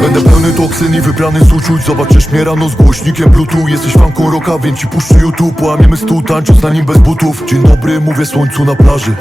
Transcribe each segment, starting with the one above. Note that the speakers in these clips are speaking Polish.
Będę pełny toksyn i wybrany z uczuć. Zobaczysz mnie rano z głośnikiem bluetooth. Jesteś fanką rocka, więc ci puszczę YouTube. Połamiemy stół, tańcząc na nim bez butów. Dzień dobry, mówię słońcu na plaży.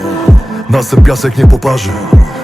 Nasem piasek nie poparzy.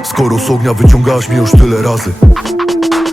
Skoro z ognia wyciągałaś mnie już tyle razy.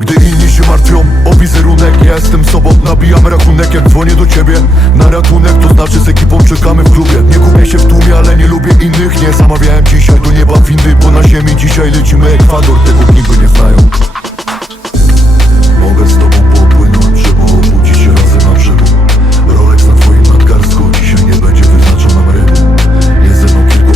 Gdy inni się martwią o wizerunek Ja jestem sobą, nabijam rachunek Jak dzwonię do ciebie. Na ratunek To znaczy z ekipą czekamy w klubie. Nie gubię się w tłumie, ale nie lubię innych. Nie zamawiałem dzisiaj do nieba windy Bo na ziemi dzisiaj lecimy. Ekwador Tego niby nie znają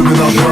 Çünkü daha